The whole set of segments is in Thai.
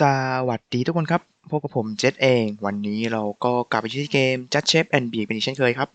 สวัสดีทุกคนครับ พบกับผมเจษเอง วันนี้เราก็กลับไปที่เกม Just Shape and Be เป็นอีกเช่นเคยครับ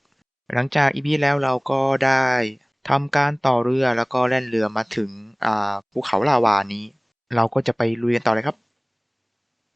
หลังจาก EP แล้วเราก็ได้ทำการต่อเรือแล้วก็แล่นเรือมาถึงภูเขาลาวานี้ เราก็จะไปลุยกันต่อเลยครับ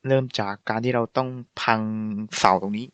เริ่มจากการที่เราต้องพังเสาตรงนี้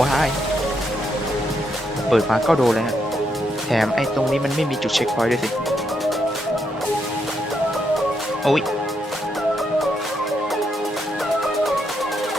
ว้าย เปิดมาก็โดนเลยฮะ แถมไอ้ตรงนี้มันไม่มีจุดเช็คพอยต์ด้วยสิ โอ้ย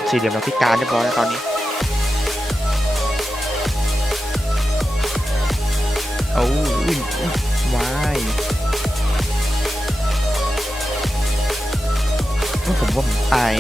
สี่เหลี่ยมเราพิการเรียบร้อยแล้วตอนนี้ โอ้ยวายเอ้ยผมว่าผมตาย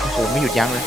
โอ้โห ไม่หยุดยั้งเลย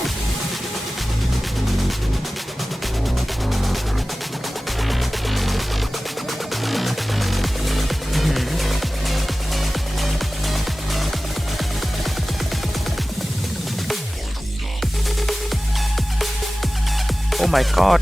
my god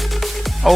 โอ้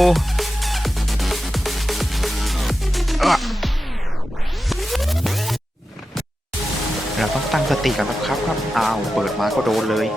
เราต้องตั้งสติกันนะครับครับ อ้าว เปิดมาก็โดนเลย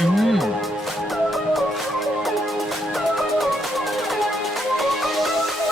อืม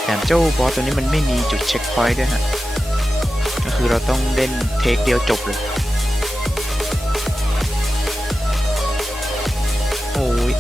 แถมเจ้าบอสตัวนี้มันไม่มีจุดเช็คพอยต์ด้วยฮะ ก็คือเราต้องเล่นเทคเดียวจบเลย ย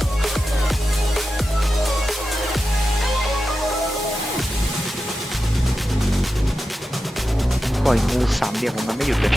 ปล่อยงูสามเหลี่ยมของมันไม่หยุดเลย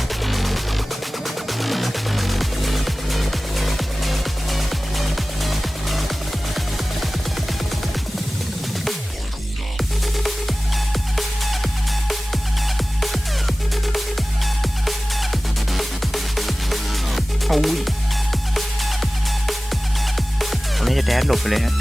ไปเลยฮะ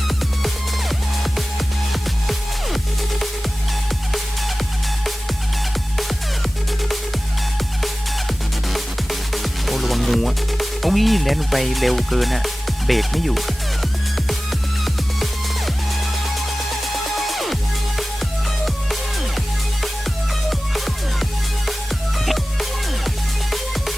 โอ้ระวังงูอะโอ้ยแดนไปเร็วเกินอะเบรกไม่อยู่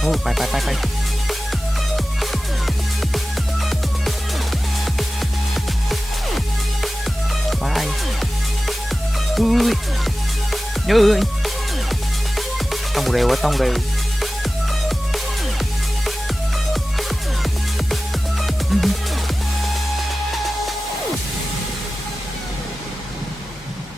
โอ้ไปไปไปไป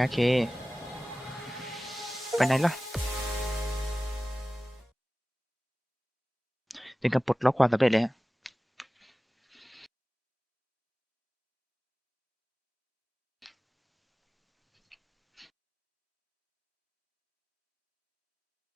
โอเค ไปไหนล่ะ ถึงกับปลดล็อกความสำเร็จเลยฮะ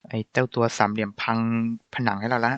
ไอ้เจ้าตัวสามเหลี่ยมพังผนังให้เราละ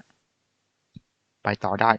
ไปต่อได้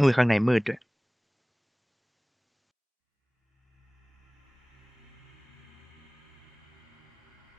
อุ้ยข้างในมืดด้วย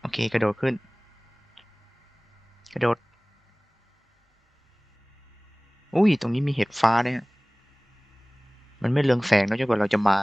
โอเค กระโดดขึ้น กระโดด อุ้ย ตรงนี้มีเห็ดฟ้าเนี่ย มันไม่เรืองแสงนะจนกว่าเราจะมา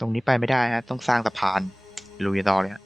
ตรงนี้ไปไม่ได้ฮะ ต้องสร้างสะพานลุยต่อเลยฮะ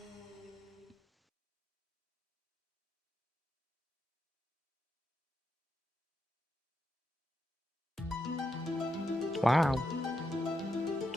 ว้าว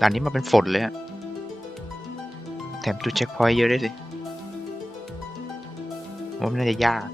ด่านนี้มาเป็นฝนเลยฮะแถมจุดเช็คพอยต์เยอะด้วยสิว่ามันน่าจะยาก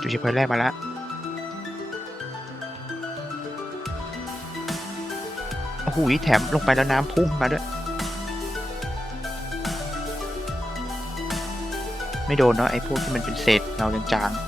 จุดเช็คพอยต์แรกมาแล้วโอ้โหแถมลงไปแล้วน้ำพุ่งมาด้วย ไม่โดนเนาะไอ้พวกที่มันเป็นเศษเงาจางๆ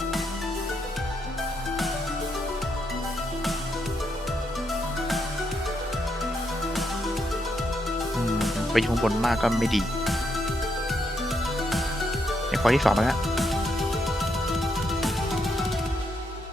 อืมไปอยู่ข้างบนมากก็ไม่ดีเดี๋ยวข้อที่สองมาแล้ว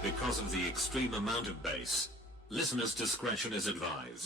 because of the extreme amount of bass. Listener's discretion is advised.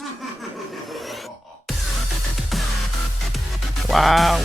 ว้าว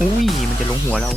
อุ้ย มันจะลงหัวเรา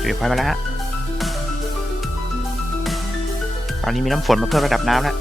เดี๋ยวไฟมาแล้วฮะ ตอนนี้มีน้ำฝนมาเพิ่มระดับน้ำแล้ว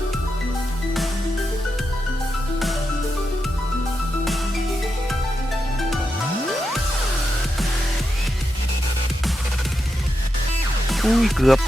อุ้ยเกือบ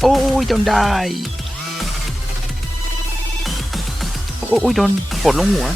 โอ้ยจนได้ โอ้ยโดนฝนลงหัว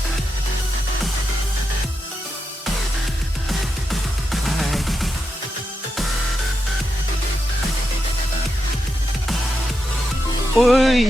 เอ้ย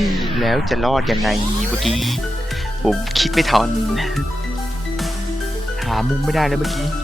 แล้วจะรอดยังไงเมื่อกี้ ผมคิดไม่ทัน หามุมไม่ได้เลยเมื่อกี้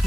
ร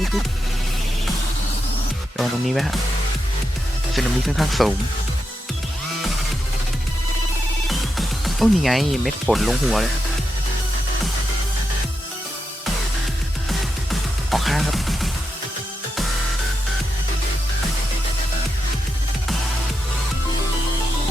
ะวังตรงนี้ไหมฮะสึนามิค่อนข้างสูงโอ้นี่ไง เม็ดฝนลงหัวเลย ออกข้างครับ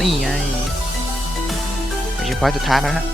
นี่ไงไม่ใช่พอยต์สุดท้ายนะฮะ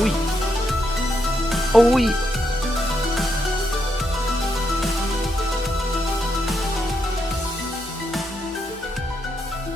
อุ้ยโอ้ย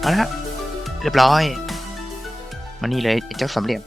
เอาละเรียบร้อย มานี่เลยเจ้าสามเหลี่ยม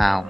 อ้าว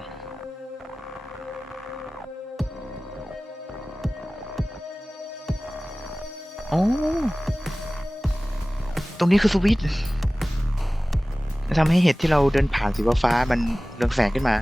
ตรงนี้คือสวิตช์ทำให้เห็ดที่เราเดินผ่านสีฟ้ามันเรืองแสงขึ้นมา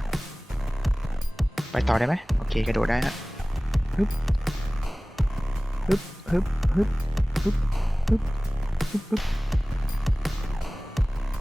ไปต่อได้ไหมโอเคกระโดดได้ฮะฮึบฮึบฮึบฮึบฮึบฮึบฮึบฮึบ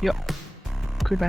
เยอะขึ้นไป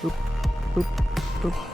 ปึ๊บปึ๊บปึ๊บปึ๊บ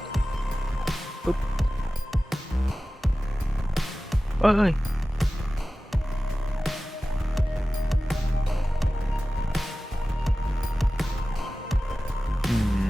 เอ้ยอืม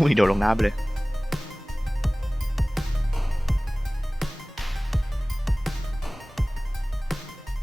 อุ้ยโดดลงน้ำไปเลย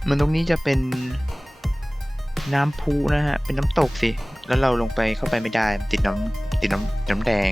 มันตรงนี้จะเป็นน้ำพุนะฮะ เป็นน้ำตกสิ แล้วเราลงไปเข้าไปไม่ได้ ติดน้ำติดน้ำน้ำแดง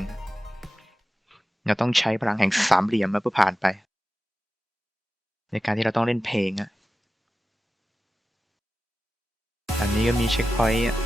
เราต้องใช้พลังแห่งสามเหลี่ยมมาเพื่อผ่านไป ในการที่เราต้องเล่นเพลงอะอันนี้ก็มีเช็คพอยต์อะ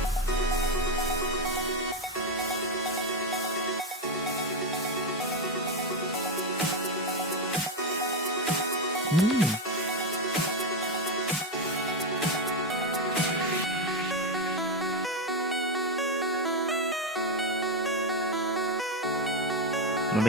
อืม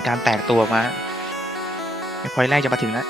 มันเป็นการแตกตัวมาไอ้พอยแรกจะมาถึงแล้ว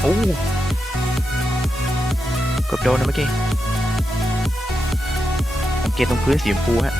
โอ้เกือบโดนนะเมื่อกี้สังเกตตรงพื้นสีชมพูฮะ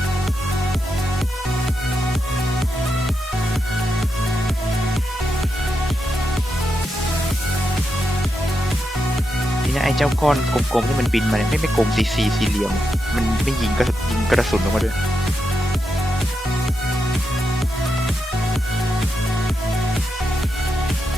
อ้เจ้าก้อนกลมๆที่มันบินมาเนี่ยไม่ไม่กลมสีสีสี่เหลี่ยม มันไม่ยิงกระยิงกระสุนออกมาด้วย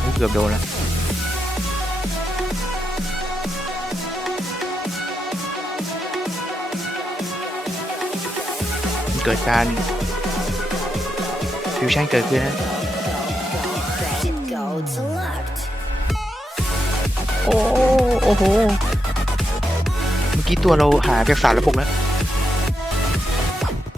โอ้เกือบโดนแล้วมันเกิดการฟิวชั่นเกิดขึ้นนะ Mode select. โอ้ โอ้โห เมื่อกี้ตัวเราหายไปจากสารระบบแล้ว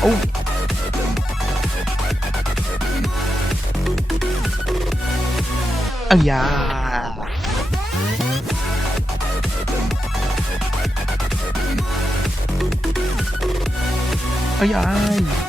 โอ้ยอังยาอังยา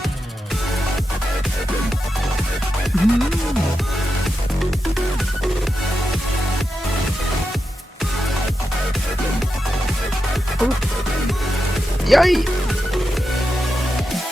ยัย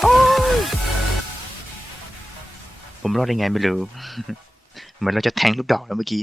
อ้ยผมรอดได้ไงไม่รู้ เหมือนเราจะแทงลูกดอกแล้วเมื่อกี้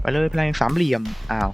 ไปเลยพลังสามเหลี่ยม อ้าว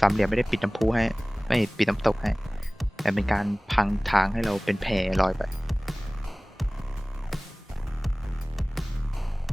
สามเหลี่ยมไม่ได้ปิดน้ำพุให้ ไม่ปิดน้ำตกให้ แต่เป็นการพังทางให้เราเป็นแพลอยไป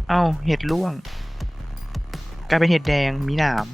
เอ้า เห็ดร่วง กลายเป็นเห็ดแดงมีหนาม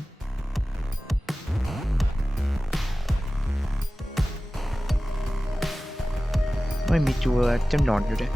ไม่มีจัวเจ้าหนอนอยู่ด้วย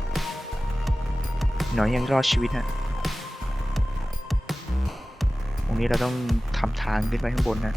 หนอนยังรอดชีวิตฮะตรงนี้เราต้องทำทางขึ้นไปข้างบนนะ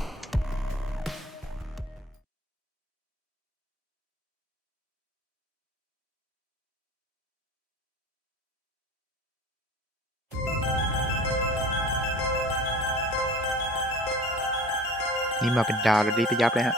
นี่มาเป็นดาวแล้วรีไปยับเลยฮะ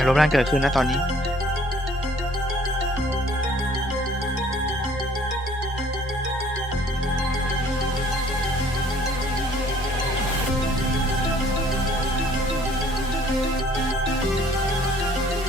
การลบล้างเกิดขึ้นนะตอนนี้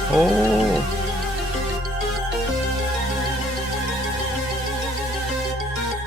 โอ้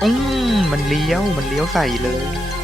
อืมมันเลี้ยว มันเลี้ยวใส่เลย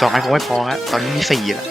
สองอันคงไม่พอฮะตอนนี้มีสี่แล้ว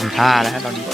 มีห้าแล้วฮะตอนนี้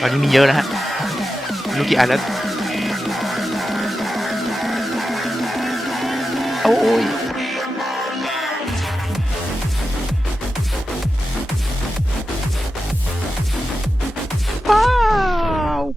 ตอนนี้มีเยอะแล้วฮะลูกกี่อันแล้ว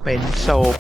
เป็นศพ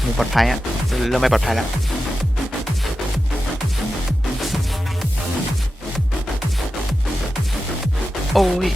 หมูปลอดภัยอะเริ่มไม่ปลอดภัยแล้วโอ้ย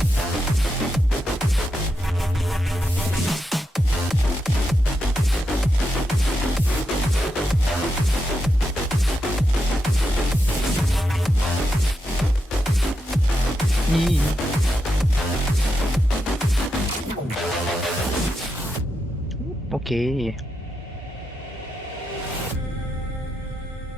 เค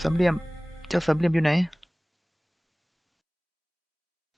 สามเหลี่ยม เจ้าสามเหลี่ยมอยู่ไหน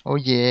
โอ้เย่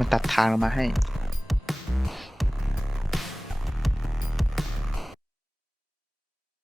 มันตัดทางออกมาให้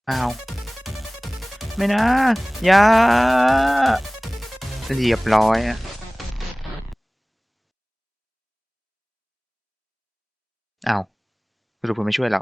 อ้าว ไม่นะ อย่า เรียบร้อยอะ อ้าวสรุปคุณไม่ช่วยเรา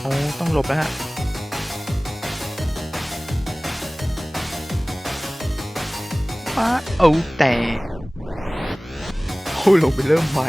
โอ้ต้องหลบแล้วฮะป้าเอาแต่โอ้ลงไปเริ่มใหม่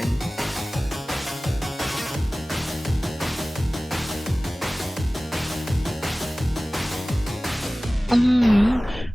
อืม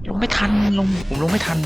ลงไม่ทันลงผมลงไม่ทัน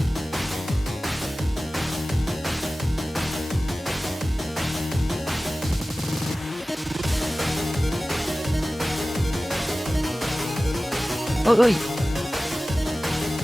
เอ้ยเอ้ย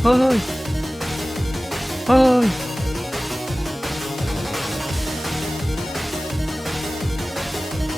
เฮ้ยเฮ้ยเฮ้ย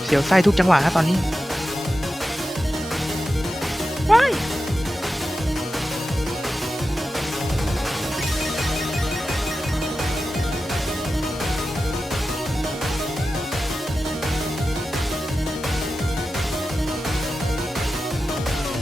เสียวไส้ทุกจังหวะครับตอนนี้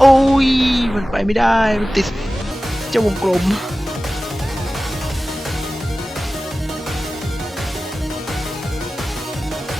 โอ้ย มันไปไม่ได้ มันติดเจ้าวงกลม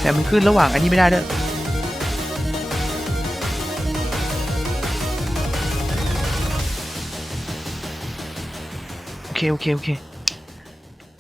แต่มันขึ้นระหว่างอันนี้ไม่ได้ด้วยโอเค โอเค โอเค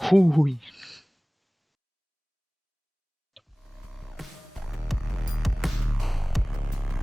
ฮู้ย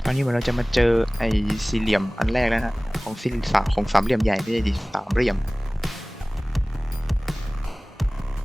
ตอนนี้เหมือนเราจะมาเจอไอ้สี่เหลี่ยมอันแรกแล้วนะของสี่สามของสามเหลี่ยมใหญ่ไม่ใช่ดิสามเหลี่ยม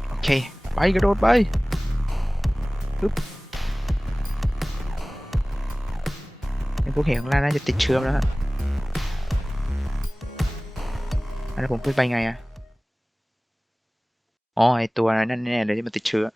โอเคไปกระโดดไปไอ้พวกเห็นข้างล่างน่าจะติดเชื้อแล้วฮะอันนั้ผมขึ้นไปไงอะอ๋อไอตัวนั่นแน่เลยที่มันติดเชื้อ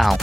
อ้าว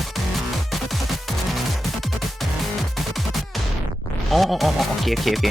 อ๋ออ๋ออ๋อโอเคโอเคโอเค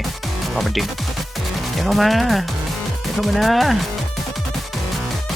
รอมันดึงเดี๋ยวเข้ามาเดี๋ยวเข้ามานะ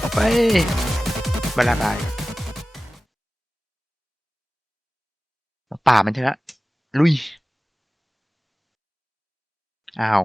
ออกไปบาลาบายป่ามันเถอะลุย อ้าว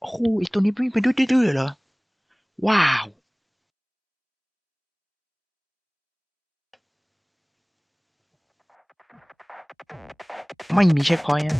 โอ้โหไอตัวนี้วิ่งไปด้วยดื้อๆเหรอ ว้าว ไม่มีเช็คพอยต์นะ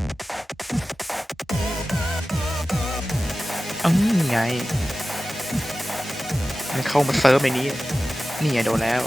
เอ้านี่ไงมันเข้ามาเซิร์ฟในนี้ นี่ไงโดนแล้ว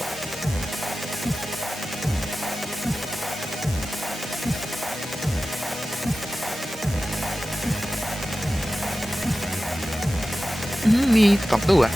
อืมมีสองตู้อะ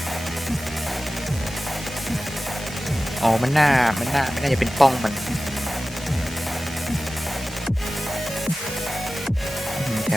อ๋อ มันหน่ามันหน่ามันน่าจะเป็นป้องมัน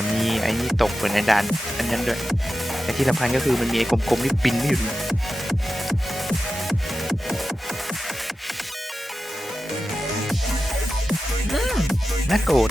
มมีไอ้นี่ตกเหมือนในดานอันนั้นด้วยแต่ที่สำคัญก็คือมันมีไอ้กลมๆที่บินไม่หยุดน่าโกรธ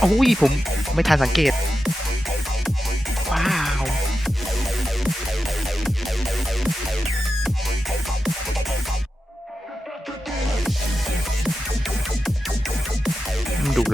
โอ้ยผมไม่ทันสังเกต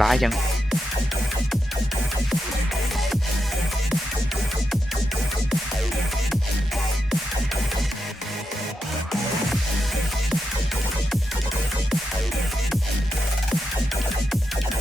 ร้ายจัง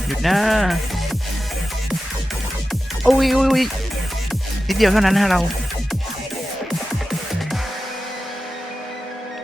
หยุดนะโอ้ยโอ้ยโอ้ยนิดเดียวเท่านั้นฮะเรา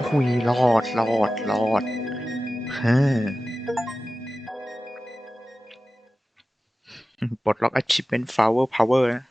คุยรอดรอดรอดเฮ้ ปลดล็อก achievement flower power นะ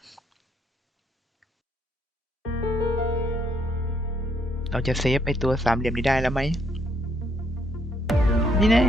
เราจะเซฟไอตัวสามเหลี่ยมนี้ได้แล้วไหม นี่แน่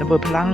ระเบิดพลัง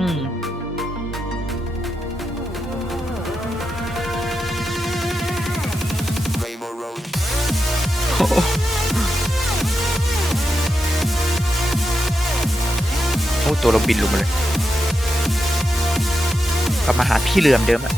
โอ้ตัวเราบินลงมาเลยกลับมาหาพี่เรือมเดิมอะ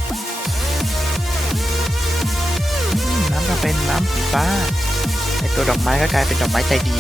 น้ำก็เป็นน้ำสีฟ้าไอตัวดอกไม้ก็กลายเป็นดอกไม้ใจดี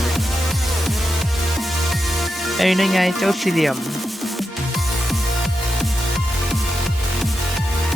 เอ้ยนั่นไงเจ้าสี่เหลี่ยม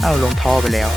เอ้าลงท่อไปแล้ว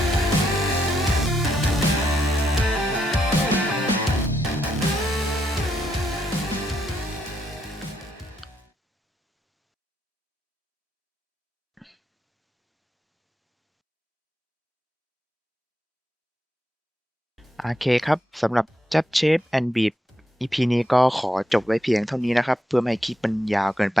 โอเคครับสำหรับ Just Shape and Beat EP นี้ก็ขอจบไว้เพียงเท่านี้นะครับ เพื่อไม่ให้คลิปมันยาวเกินไป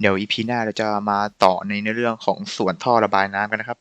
เดี๋ยว EP หน้าเราจะมาต่อในเรื่องของสวนท่อระบายน้ำกันนะครับ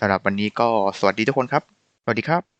สำหรับวันนี้ก็สวัสดีทุกคนครับ สวัสดีครับ